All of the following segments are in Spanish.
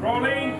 Rolling.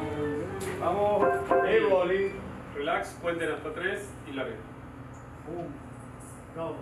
Vamos. Hey, rolling. Relax, cuenten hasta tres y la larga. Uno, dos,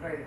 tres.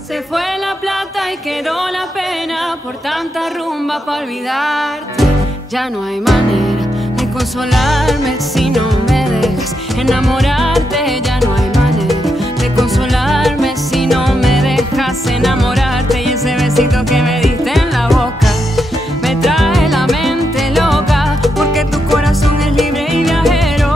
Se fue la plata y quedó la pena por tanta rumba para olvidarte. Ya no hay manera de consolarme si no me dejas enamorar.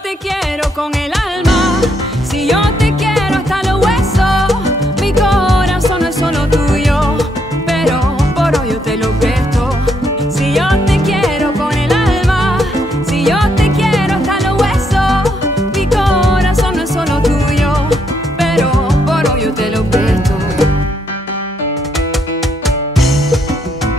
te quiero con el alma, si yo te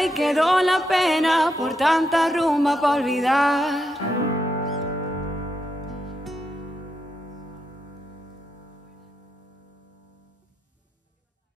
y quedó la pena por tanta rumba para olvidar.